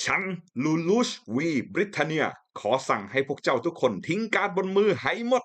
ฉันลูลูชวีบริเทเนีย ขอสั่งให้พวกเจ้าทุกคนทิ้งการบนมือให้หมด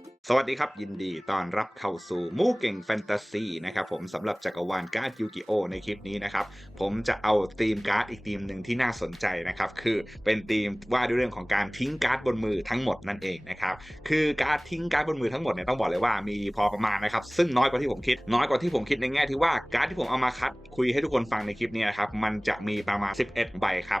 สวัสดีครับ ยินดีต้อนรับเข้าสู่มูเก่งแฟนตาซีนะครับผมสำหรับจักรวาลการ์ดยูกิโอในคลิปนี้นะครับ ผมจะเอาธีมการ์ดอีกธีมหนึ่งที่น่าสนใจนะครับ คือเป็นธีมว่าด้วยเรื่องของการทิ้งการ์ดบนมือทั้งหมดนั่นเองนะครับ คือการ์ดทิ้งการ์ดบนมือทั้งหมดเนี่ยต้องบอกเลยว่ามีพอประมาณนะครับ ซึ่งน้อยกว่าที่ผมคิด น้อยกว่าที่ผมคิดในแง่ที่ว่าการ์ดที่ผมเอามาคัดคุยให้ทุกคนฟังในคลิปนี้นะครับมันจะมีประมาณ 11 ใบครับ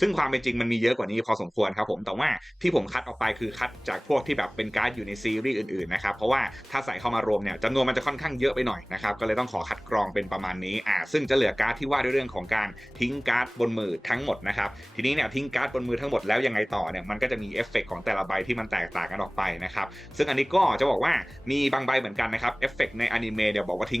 ซึ่งความเป็นจริงมันมีเยอะกว่านี้พอสมควรครับผมแต่ว่าที่ผมคัดออกไปคือคัดจากพวกที่แบบเป็นการ์ดอยู่ในซีรีส์อื่นนะครับ เพราะว่าถ้าใส่เข้ามารวมเนี่ยจำนวนมันจะค่อนข้างเยอะไปหน่อยนะครับ ก็เลยต้องขอคัดกรองเป็นประมาณนี้อ่าซึ่งจะเหลือการ์ดที่ว่าด้วยเรื่องของการทิ้งการ์ดบนมือทั้งหมดนะครับ ทีนี้เนี่ยทิ้งการ์ดบนมือทั้งหมดแล้วยังไงต่อเนี่ยมันก็จะมีเอฟเฟกต์ของแต่ละใบที่มันแตกต่างกันออกไปนะครับ ซึ่งอันนี้ก็จะบอกว่ามีบางใบเหมือนกันนะครับเอฟเฟกต์ในอนิเมะเดี๋ยวบอกว่าทิ้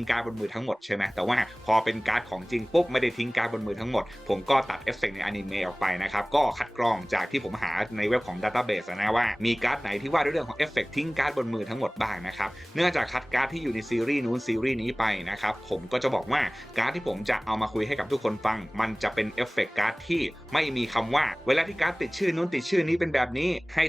งการ์ดบนมือทั้งหมดใช่ไหมแต่ว่าพอเป็นการ์ดของจริงปุ๊บไม่ได้ทิ้งการ์ดบนมือทั้งหมด ผมก็ตัดเอฟเฟกในอนิเมะออกไปนะครับก็คัดกรองจากที่ผมหาในเว็บของ Database นะว่ามีการ์ดไหนที่ว่าด้วยเรื่องของเอฟเฟกทิ้งการ์ดบนมือทั้งหมดบ้างนะครับ เนื่องจากคัดการ์ดที่อยู่ในซีรีส์นู้นซีรีส์นี้ไปนะครับ ผมก็จะบอกว่าการ์ดที่ผมจะเอามาคุยให้กับทุกคนฟัง มันจะเป็นเอฟเฟกต์การ์ดที่ไม่มีคำว่า เวลาที่การ์ดติดชื่อนู้นติดชื่อนี้เป็นแบบนี้ให้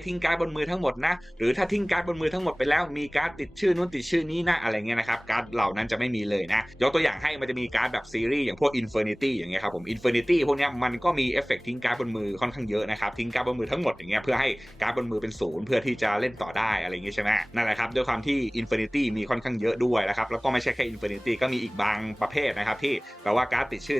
ทิ้งการ์ดบนมือทั้งหมดนะ หรือถ้าทิ้งการ์ดบนมือทั้งหมดไปแล้วมีการ์ดติดชื่อนู้นติดชื่อนี้นะอะไรเงี้ยนะครับการ์ดเหล่านั้นจะไม่มีเลยนะยกตัวอย่างให้มันจะมีการ์ดแบบซีรีส์อย่างพวก Infinity อย่างเงี้ยครับผม Infinity พวกเนี้ยมันก็มีเอฟเฟกต์ทิ้งการ์ดบนมือค่อนข้างเยอะนะครับทิ้งการ์ดบนมือทั้งหมดอย่างเงี้ยเพื่อให้การ์ดบนมือเป็นศูนย์เพื่อที่จะเล่นต่อได้อะไรอย่างงี้ใช่ไหมนั่นแหละครับด้วยความที่ Infinity มีค่อนข้างเยอะด้วยนะครับแล้วก็ไม่ใช่แค่ Infinity ก็มีอีกบางประเภทนะครับที่แปลว่าการ์ดติดชื่อ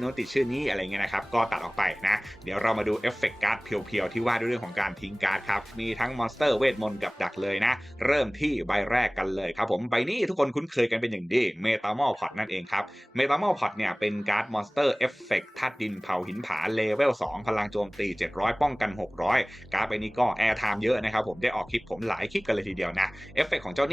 นู้นติดชื่อนี้อะไรเงี้ยนะครับก็ตัดออกไปนะเดี๋ยวเรามาดูเอฟเฟกต์การ์ดเพียวๆที่ว่าด้วยเรื่องของการทิ้งการ์ดครับมีทั้งมอนสเตอร์เวทมนต์กับดักเลยนะ เริ่มที่ใบแรกกันเลยครับผมใบนี้ทุกคนคุ้นเคยกันเป็นอย่างดีเมตามอลพอตนั่นเองครับเมตามอลพอตเนี่ยเป็นการ์ดมอนสเตอร์เอฟเฟกต์ธาตุดินเผาหินผาเลเวล2พลังโจมตี 700 ป้องกัน 600 การ์ดใบนี้ก็แอร์ไทม์เยอะนะครับผมได้ออกคลิปผมหลายคลิปกันเลยทีเดียวนะเอฟเฟกต์ของเจ้า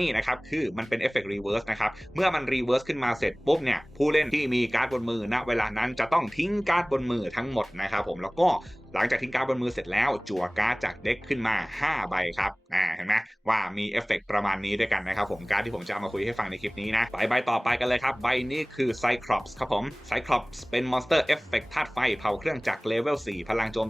นี่นะครับคือมันเป็นเอฟเฟกต์รีเวิร์สนะครับเมื่อมันรีเวิร์สขึ้นมาเสร็จปุ๊บเนี่ยผู้เล่นที่มีการ์ดบนมือณเวลานั้นจะต้องทิ้งการ์ดบนมือทั้งหมดนะครับผมแล้วก็ หลังจากทิ้งการ์ดบนมือเสร็จแล้วจั่วการ์ดจากเด็กขึ้นมา 5 ใบครับอ่าเห็นไหมว่ามีเอฟเฟกต์ประมาณนี้ด้วยกันนะครับผมการ์ดที่ผมจะเอามาคุยให้ฟังในคลิปนี้นะไปใบต่อไปกันเลยครับ ใบนี้คือไซคลอปส์ครับผมไซคลอปส์เป็นมอนสเตอร์เอฟเฟกต์ธาตุไฟเผาเครื่องจักรเลเวล4 พลังโจม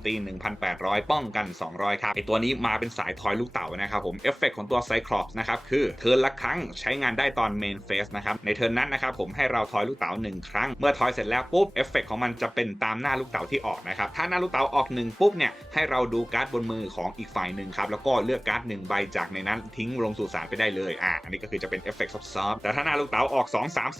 ตี 1,800 ป้องกัน 200 ครับไอตัวนี้มาเป็นสายทอยลูกเต่านะครับผมเอฟเฟกต์ของตัวไซคลอปส์นะครับคือเทิร์นละครั้งใช้งานได้ตอนเมนเฟสนะครับในเทิร์นนั้นนะครับผมให้เราทอยลูกเต๋า1ครั้งเมื่อทอยเสร็จแล้วปุ๊บเอฟเฟกของมันจะเป็นตามหน้าลูกเต๋าที่ออกนะครับถ้าหน้าลูกเต๋าออก1ปุ๊บเนี่ยให้เราดูการ์ดบนมือของอีกฝ่ายหนึ่งครับแล้วก็เลือกการ์ดหนึ่งใบจากในนั้นทิ้งลงสู่สารไปได้เลยอ่าอันนี้ก็คือจะเป็นเอฟเฟกต์ซอฟต์ๆแต่ถ้าหน้าลูกเต๋าออก 2 3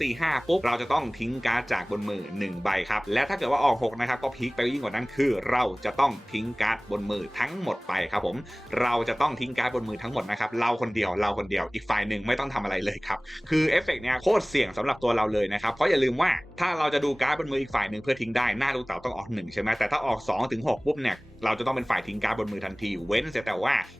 4 5ปุ๊บเราจะต้องทิ้งการ์ดจากบนมือ 1 ใบครับและถ้าเกิดว่าออก6นะครับก็พีคไปยิ่งกว่านั้นคือเราจะต้องทิ้งการ์ดบนมือทั้งหมดไปครับผมเราจะต้องทิ้งการ์ดบนมือทั้งหมดนะครับเราคนเดียวเราคนเดียวอีกฝ่ายหนึ่งไม่ต้องทำอะไรเลยครับคือเอฟเฟกต์เนี้ยโคตรเสี่ยงสำหรับตัวเราเลยนะครับเพราะอย่าลืมว่าถ้าเราจะดูการ์ดบนมืออีกฝ่ายหนึ่งเพื่อทิ้งได้หน้าลูกเต๋าต้องออก1ใช่ไหมแต่ถ้าออก2ถึง6ปุ๊บเนี่ยเราจะต้องเป็นฝ่ายทิ้งการ์ดบนมือทันที เว้นแต่ว่า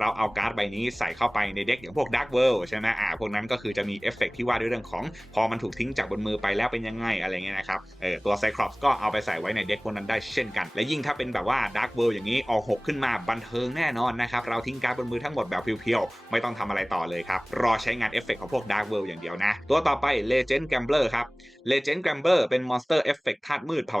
เราเอาการ์ดใบนี้ใส่เข้าไปในเด็กอย่างพวก Dark World ใช่ไหมอ่าพวกนั้นก็คือจะมีเอฟเฟกต์ที่ว่าด้วยเรื่องของ พอมันถูกทิ้งจากบนมือไปแล้วเป็นยังไงอะไรเงี้ยนะครับเออตัว Cyclops ก็เอาไปใส่ไว้ในเด็กพวกนั้นได้เช่นกัน และยิ่งถ้าเป็นแบบว่า Dark World อย่างนี้ออก6ขึ้นมาบันเทิงแน่นอนนะครับเราทิ้งการ์ดบนมือทั้งหมดแบบเพียวๆไม่ต้องทำอะไรต่อเลยครับรอใช้งานเอฟเฟกต์ของพวก Dark World อย่างเดียวนะตัวต่อไป Legend Gambler ครับ Legend Gambler เป็นมอนสเตอร์เอฟเฟกต์ธาตุมืดเผา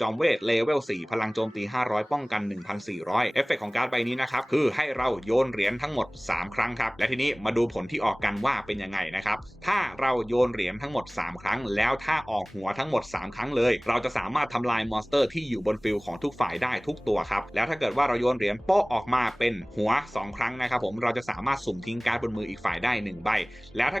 จอมเวทเลเวล4พลังโจมตี 500 ป้องกัน1,400 เอฟเฟกต์ของการ์ดใบนี้นะครับ คือให้เราโยนเหรียญทั้งหมด 3 ครั้งครับ และทีนี้มาดูผลที่ออกกันว่าเป็นยังไงนะครับ ถ้าเราโยนเหรียญทั้งหมด 3 ครั้ง แล้วถ้าออกหัวทั้งหมด 3 ครั้งเลย เราจะสามารถทำลายมอนสเตอร์ที่อยู่บนฟิลของทุกฝ่ายได้ทุกตัวครับ แล้วถ้าเกิดว่าเราโยนเหรียญโป๊ะออกมาเป็นหัว 2 ครั้งนะครับผมเราจะสามารถสุ่มทิ้งการ์ดบนมืออีกฝ่ายได้ 1 ใบ แล้วถ้า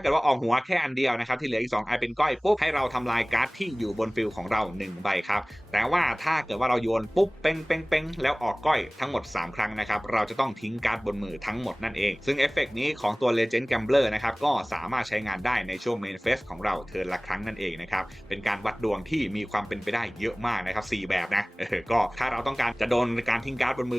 เกิดว่าออกหัวแค่อันเดียวนะครับที่เหลืออีก2อันเป็นก้อยปุ๊บให้เราทำลายการ์ดที่อยู่บนฟิลของเรา 1 ใบครับแต่ว่าถ้าเกิดว่าเราโยนปุ๊บเป้งเป้งเป้งแล้วออกก้อยทั้งหมด 3 ครั้งนะครับเราจะต้องทิ้งการ์ดบนมือทั้งหมดนั่นเอง ซึ่งเอฟเฟกนี้ของตัว Legend Gambler นะครับก็สามารถใช้งานได้ในช่วง Main Phase ของเราเทิร์นละครั้งนั่นเองนะครับเป็นการวัดดวงที่มีความเป็นไปได้เยอะมากนะครับ4แบบนะเออก็ถ้าเราต้องการจะโดนการทิ้งการ์ดบนมื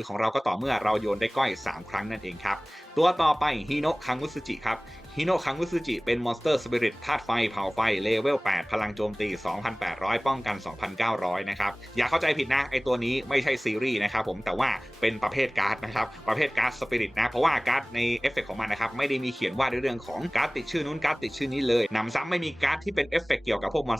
อของเราก็ต่อเมื่อเราโยนได้ก้อย 3 ครั้งนั่นเองครับตัวต่อไปฮิโนะคังุสจิครับฮิโนคังุซึจิเป็นมอนสเตอร์สปิริตธาตุไฟเผาไฟเลเวล 8 พลังโจมตี 2,800 ป้องกัน 2,900 นะครับ อย่าเข้าใจผิดนะ ไอตัวนี้ไม่ใช่ซีรีส์นะครับผมแต่ว่าเป็นประเภทการ์ดนะครับ ประเภทการ์ดสปิริตนะ เพราะว่าการ์ดในเอฟเฟกของมันนะครับ ไม่ได้มีเขียนว่าด้วยเรื่องของการ์ดติดชื่อนู้นการ์ดติดชื่อนี้เลยนำซ้ำไม่มีการ์ดที่เป็นเอฟเฟกเกี่ยวกับพวกมอน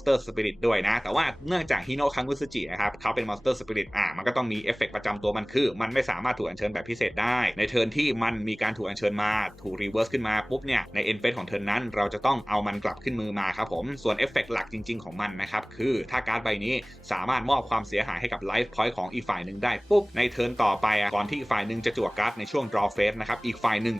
สเตอร์สปิริตด้วยนะ แต่ว่าเนื่องจากฮิโนคังุซึจินะครับเขาเป็นมอนสเตอร์สปิริตอะมันก็ต้องมีเอฟเฟกประจำตัวมันคือ มันไม่สามารถถูกอัญเชิญแบบพิเศษได้ ในเทิร์นที่มันมีการถูกอัญเชิญมาถูกรีเวิร์สขึ้นมาปุ๊บเนี่ยในในเอ็นเฟสของเทิร์นนั้น เราจะต้องเอามันกลับขึ้นมือมาครับผมส่วนเอฟเฟกหลักจริง ๆของมันนะครับคือถ้าการ์ดใบนี้สามารถมอบความเสียหายให้กับไลฟ์พอยต์ของอีกฝ่ายหนึ่งได้ปุ๊บในเทิร์นต่อไปก่อนที่อีกฝ่ายหนึ่งจะจั่วการ์ดในช่วง draw phase นะครับอีกฝ่ายหนึ่ง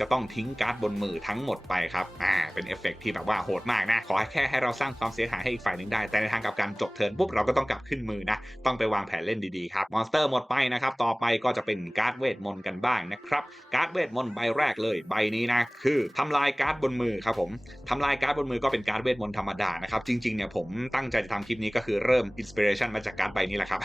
จะต้องทิ้งการ์ดบนมือทั้งหมดไปครับอ่าเป็นเอฟเฟกที่แบบว่าโหดมากนะขอแค่ให้เราสร้างความเสียหายให้อีกฝ่ายหนึ่งได้ แต่ในทางกับการจบเทิร์นปุ๊บเราก็ต้องกลับขึ้นมือนะต้องไปวางแผนเล่นดีๆครับมอนสเตอร์หมดไปนะครับต่อไปก็จะเป็นการ์ดเวทมนต์กันบ้างนะครับการ์ดเวทมนต์ใบแรกเลยใบนี้นะคือทำลายการ์ดบนมือครับผมทำลายการ์ดบนมือก็เป็นการ์ดเวทมนต์ธรรมดานะครับ จริงๆเนี่ยผมตั้งใจจะทำคลิปนี้ก็คือเริ่มอินสปิเรชันมาจากการ์ดใบนี้แหละครับ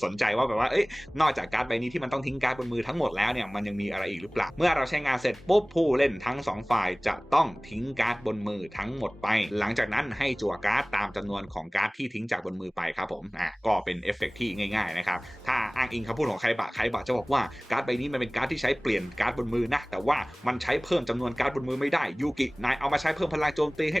สนใจว่าแบบว่าเอ้ยนอกจากการ์ดใบนี้ที่มันต้องทิ้งการ์ดบนมือทั้งหมดแล้วเนี่ยมันยังมีอะไรอีกหรือเปล่า เมื่อเราใช้งานเสร็จปุ๊บผู้เล่นทั้งสองฝ่ายจะต้องทิ้งการ์ดบนมือทั้งหมดไป หลังจากนั้นให้จั่วการ์ดตามจำนวนของการ์ดที่ทิ้งจากบนมือไปครับผมอะก็เป็นเอฟเฟกที่ง่ายๆนะครับถ้าอ้างอิงคำพูดของใครบะใครบะจะบอกว่าการ์ดใบนี้มันเป็นการ์ดที่ใช้เปลี่ยนการ์ดบนมือนะแต่ว่ามันใช้เพิ่มจำนวนการ์ดบนมือไม่ได้ยูกินายเอามาใช้เพิ่มพลังโจมตีให้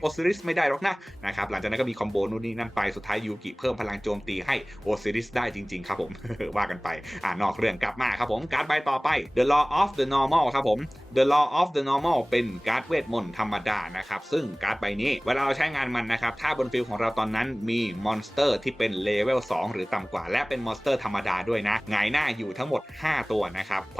โอซิริสไม่ได้หรอกนะนะครับหลังจากนั้นก็มีคอมโบนู่นนี่นั่นไปสุดท้ายยูกิเพิ่มพลังโจมตีให้โอซิริสได้จริง ๆ ครับผม ว่ากันไปอ่านอกเรื่องกลับมาครับผมการ์ดใบต่อไป The Law of the Normal ครับผม The Law of the Normal เป็นการ์ดเวทมนต์ธรรมดานะครับซึ่งการ์ดใบนี้ เวลาเราใช้งานมันนะครับถ้าบนฟิลของเราตอนนั้นมีมอนสเตอร์ที่เป็นเลเวล2หรือต่ำกว่า และเป็นมอนสเตอร์ธรรมดาด้วยนะหงหน้าอยู่ทั้งหมด 5 ตัวนะครับพ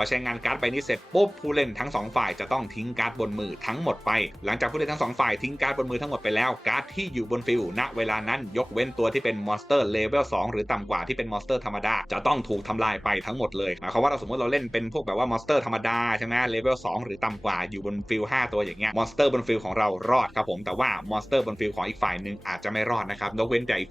อใช้งานการ์ดใบนี้เสร็จปุ๊บผู้เล่นทั้งสองฝ่ายจะต้องทิ้งการ์ดบนมือทั้งหมดไปหลังจากผู้เล่นทั้งสองฝ่ายทิ้งการ์ดบนมือทั้งหมดไปแล้ว การ์ดที่อยู่บนฟิลณเวลานั้นยกเว้นตัวที่เป็นมอนสเตอร์เลเวล2หรือต่ำกว่าที่เป็นมอนสเตอร์ธรรมดา จะต้องถูกทำลายไปทั้งหมดเลยหมายความว่าเราสมมติเราเล่นเป็นพวกแบบว่ามอนสเตอร์ธรรมดาใช่ไหมเลเวล2หรือต่ำกว่าอยู่บนฟิล5ตัวอย่างเงี้ยมอนสเตอร์บนฟิลของเรารอดครับผมแต่ว่ามอนสเตอร์บนฟิลของอีกฝ่ายหนึ่งอาจจะไม่รอดนะครับยกเว้นแต่อีก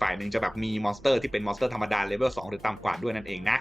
ฝ่ายหนึ่งจะแบบมีมอนสเตอร์ที่เป็นมอนสเตอร์ธรรมดาเลเวล2หรือต่ำกว่าด้วยนั่นเองนะ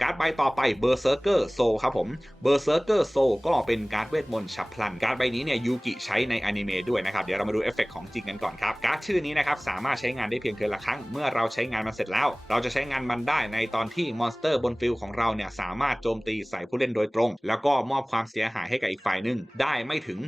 การ์ดใบต่อไปเบอร์เซอร์เกอร์โซครับผมเบอร์เซอร์เกอร์โซก็เป็นการ์ดเวทมนต์ฉับพลันการ์ดใบนี้เนี่ยยูกิใช้ในอนิเมะด้วยนะครับ เดี๋ยวเรามาดูเอฟเฟกของจริงกันก่อนครับ การ์ดชื่อนี้นะครับสามารถใช้งานได้เพียงเทือละครั้ง เมื่อเราใช้งานมันเสร็จแล้ว เราจะใช้งานมันได้ในตอนที่มอนสเตอร์บนฟิลของเราเนี่ยสามารถโจมตีใส่ผู้เล่นโดยตรง แล้วก็มอบความเสียหายให้กับอีกฝ่ายหนึ่งได้ไม่ถึง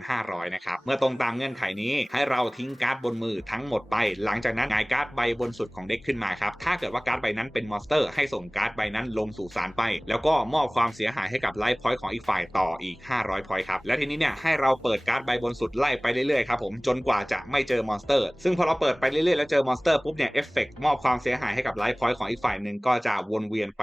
1,500 นะครับ เมื่อตรงตามเงื่อนไขนี้ให้เราทิ้งการ์ดบนมือทั้งหมดไป หลังจากนั้นหงายการ์ดใบบนสุดของเด็กขึ้นมาครับ ถ้าเกิดว่าการ์ดใบนั้นเป็นมอนสเตอร์ ให้ส่งการ์ดใบนั้นลงสู่สารไป แล้วก็มอบความเสียหายให้กับไลฟ์พอยต์ของอีกฝ่ายต่ออีก 500พอยต์ครับ และทีนี้เนี่ยให้เราเปิดการ์ดใบบบนสุดไล่ไปเรื่อยๆครับผมจนกว่าจะไม่เจอมอนสเตอร์ ซึ่งพอเราเปิดไปเรื่อยๆแล้วเจอมอนสเตอร์ปุ๊บเนี่ยเอฟเฟกมอบความเสียหายให้กับไลฟ์พอยต์ของอีกฝ่ายหนึ่งก็จะวนเวียนไป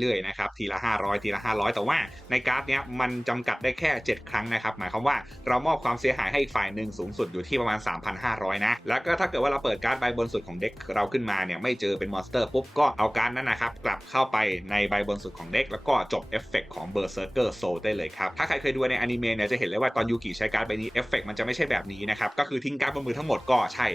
เรื่อยๆนะครับทีละ 500 ทีละ 500 แต่ว่าในการ์ดเนี้ยมันจำกัดได้แค่ 7 ครั้งนะครับหมายความว่าเรามอบความเสียหายให้อีกฝ่ายหนึ่งสูงสุดอยู่ที่ประมาณ 3,500 นะ แล้วก็ถ้าเกิดว่าเราเปิดการ์ดใบบนสุดของเด็กเราขึ้นมาเนี่ยไม่เจอเป็นมอนสเตอร์ปุ๊บก็เอาการ์ดนั้นนะครับกลับเข้าไปในใบบนสุดของเด็กแล้วก็จบเอฟเฟกของเบอร์เซอร์เกอร์โซได้เลยครับถ้าใครเคยดูในอนิเมะเนี่ยจะเห็นเลยว่าตอนยูกิใช้การ์ดใบนี้เอฟเฟกมันจะไม่ใช่แบบนี้นะครับก็คือทิ้งการ์ดบนมือทั้งหมดก็ใช่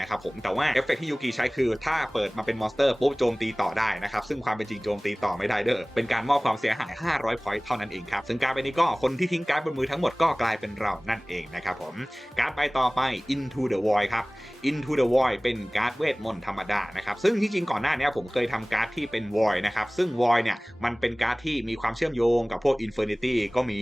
นะครับผมแต่ว่าเอฟเฟกที่ยูกิใช้คือถ้าเปิดมาเป็นมอนสเตอร์ปุ๊บโจมตีต่อได้นะครับซึ่งความเป็นจริงโจมตีต่อไม่ได้เด้อเป็นการมอบความเสียหาย 500 พอยต์เท่านั้นเองครับซึ่งการ์ดใบนี้ก็คนที่ทิ้งการ์ดบนมือทั้งหมดก็กลายเป็นเรานั่นเองนะครับผมการ์ดใบต่อไป Into the Void ครับ Into the Void เป็นการ์ดเวทมนต์ธรรมดานะครับซึ่งที่จริงก่อนหน้านี้ผมเคยทำการ์ดที่เป็น Void นะครับซึ่ง Void เนี่ยมันเป็นการ์ดที่มีความเชื่อมโยงกับพวก Infinity ก็มี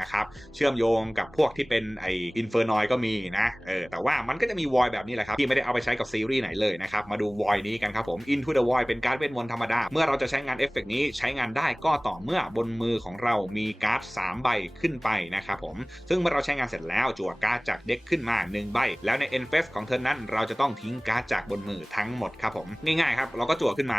นะครับเชื่อมโยงกับพวกที่เป็นไอ Infernoid ก็มีนะเออแต่ว่ามันก็จะมี Void แบบนี้แหละครับที่ไม่ได้เอาไปใช้กับซีรีส์ไหนเลยนะครับมาดู Void นี้กันครับผม Into the Void เป็นการ์ดเวทมนต์ธรรมดา เมื่อเราจะใช้งานเอฟเฟกนี้ใช้งานได้ก็ต่อเมื่อบนมือของเรามีการ์ด3ใบขึ้นไปนะครับผมซึ่งเมื่อเราใช้งานเสร็จแล้วจั่วการ์ดจากเด็กขึ้นมา 1 ใบ แล้วใน end phase ของเทิร์นนั้น เราจะต้องทิ้งการ์ดจากบนมือทั้งหมดครับผมง่ายๆครับเราก็จั่วขึ้นมา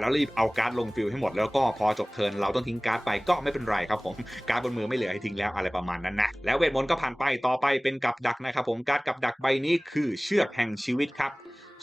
แล้วรีบเอาการ์ดลงฟิลให้หมด แล้วก็พอจบเทิร์นเราต้องทิ้งการ์ดไปก็ไม่เป็นไรครับผมการ์ดบนมือไม่เหลือให้ทิ้งแล้วอะไรประมาณนั้นนะแล้วเวทมนต์ก็ผ่านไปต่อไปเป็นกับดักนะครับผมการ์ดกับดักใบนี้คือเชือกแห่งชีวิตครับ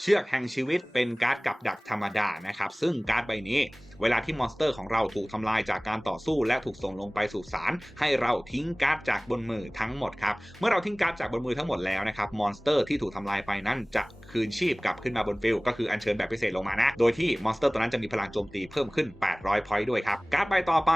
เชือกแห่งชีวิตเป็นการ์ดกับดักธรรมดานะครับ ซึ่งการ์ดใบนี้ เวลาที่มอนสเตอร์ของเราถูกทำลายจากการต่อสู้และถูกส่งลงไปสู่สารให้เราทิ้งการ์ดจากบนมือทั้งหมดครับ เมื่อเราทิ้งการ์ดจากบนมือทั้งหมดแล้วนะครับมอนสเตอร์ที่ถูกทำลายไปนั้นจะคืนชีพกลับขึ้นมาบนฟิลก็คืออัญเชิญแบบพิเศษลงมานะ โดยที่มอนสเตอร์ตัวนั้นจะมีพลังโจมตีเพิ่มขึ้น 800พอยต์ด้วยครับการ์ดใบต่อไป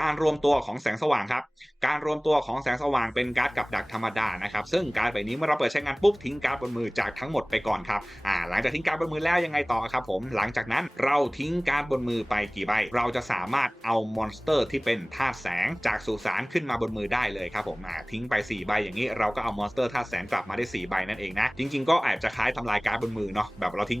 การรวมตัวของแสงสว่างครับ การรวมตัวของแสงสว่างเป็นการ์ดกับดักธรรมดานะครับ ซึ่งการ์ดใบนี้เมื่อเราเปิดใช้งานปุ๊บทิ้งการ์ดบนมือจากทั้งหมดไปก่อนครับ อ่า หลังจากทิ้งการ์ดบนมือแล้วยังไงต่อครับผม หลังจากนั้นเราทิ้งการ์ดบนมือไปกี่ใบ เราจะสามารถเอามอนสเตอร์ที่เป็นธาตุแสงจากสุสานขึ้นมาบนมือได้เลยครับผมอ่าทิ้งไป4ใบอย่างนี้เราก็เอามอนสเตอร์ธาตุแสงกลับมาได้4ใบนั่นเองนะ จริง ๆ ก็อาจจะคล้ายทำลายการ์ดบนมือเนาะ แบบเราทิ้ง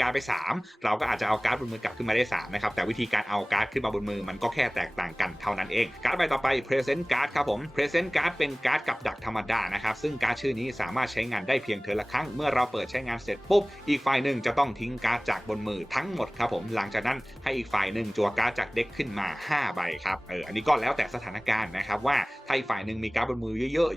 การ์ดไปสามเราก็อาจจะเอาการ์ดบนมือกลับขึ้นมาได้สามนะครับ แต่วิธีการเอาการ์ดขึ้นมาบนมือมันก็แค่แตกต่างกันเท่านั้นเองการ์ดใบต่อไป Present Card ครับผม Present Card เป็นการ์ดกับดักธรรมดานะครับ ซึ่งการ์ดชื่อนี้สามารถใช้งานได้เพียงเทอละครั้ง เมื่อเราเปิดใช้งานเสร็จปุ๊บ อีกฝ่ายหนึ่งจะต้องทิ้งการ์ดจากบนมือทั้งหมดครับผม หลังจากนั้นให้อีกฝ่ายหนึ่งจั่วการ์ดจากเด็กขึ้นมา 5 ใบครับ เออ อันนี้ก็แล้วแต่สถานการณ์นะครับว่าถ้าอีกฝ่ายหนึ่งมีการ์ดบนมือเยอะๆ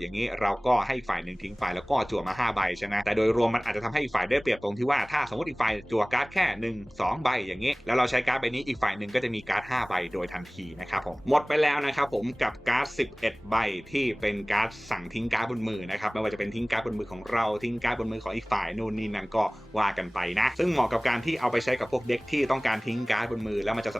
อย่างนี้เราก็ให้ฝ่ายหนึ่งทิ้งฝ่ายแล้วก็จั่วมา 5 ใบใช่ไหมแต่โดยรวมมันอาจจะทำให้อีกฝ่ายได้เปรียบตรงที่ว่าถ้าสมมติอีกฝ่ายจั่วการ์ดแค่ 1 2 ใบอย่างนี้ แล้วเราใช้การ์ดใบนี้อีกฝ่ายหนึ่งก็จะมีการ์ด5ใบโดยทันทีนะครับผมหมดไปแล้วนะครับผมกับการ์ด 11 ใบที่เป็นการ์ดสั่งทิ้งการ์ดบนมือนะครับไม่ว่าจะเป็นทิ้งการ์ดบนมือของเราทิ้งการ์ดบนมือของอีกฝ่ายนู่นนี่นั่นก็ว่ากันไปนะ ซึ่งเหมาะกับการที่เอาไปใช้กับพวกเด็กที่ต้องการทิ้งการ์ดบนมือ แล้วมันจะส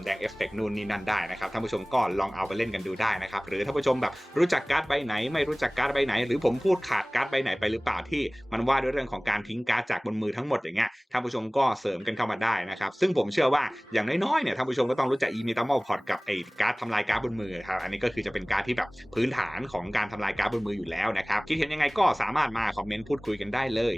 ำแดงเอฟเฟกต์นู่นนี่นั่นได้นะครับท่านผู้ชมก็ลองเอาไปเล่นกันดูได้นะครับหรือท่านผู้ชมแบบรู้จักการ์ดใบไหน ไม่รู้จักการ์ดใบไหน หรือผมพูดขาดการ์ดใบไหนไปหรือเปล่าที่ มันว่าด้วยเรื่องของการทิ้งการ์ดจากบนมือทั้งหมดอย่างเงี้ยท่านผู้ชมก็เสริมกันเข้ามาได้นะครับซึ่งผมเชื่อว่าอย่างน้อยๆเนี่ยท่านผู้ชมก็ต้องรู้จักอีเมตามอลพอร์ตกับไอ้การ์ดทำลายการ์ดบนมือครับอันนี้ก็คือจะเป็นการ์ดที่แบบพื้นฐานของการทำลายการ์ดบนมืออยู่แล้วนะครับคิดเห็นยังไงก็สามารถมาคอมเมนต์พูดคุยกันได้เลย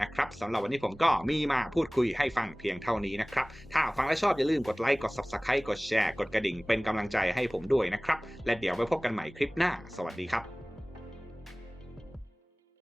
นะครับสำหรับวันนี้ผมก็มีมาพูดคุยให้ฟังเพียงเท่านี้นะครับถ้าฟังและชอบอย่าลืมกดไลค์กด subscribe กดแชร์กดกระดิ่งเป็นกำลังใจให้ผมด้วยนะครับและเดี๋ยวไว้พบกันใหม่คลิปหน้า สวัสดีครับ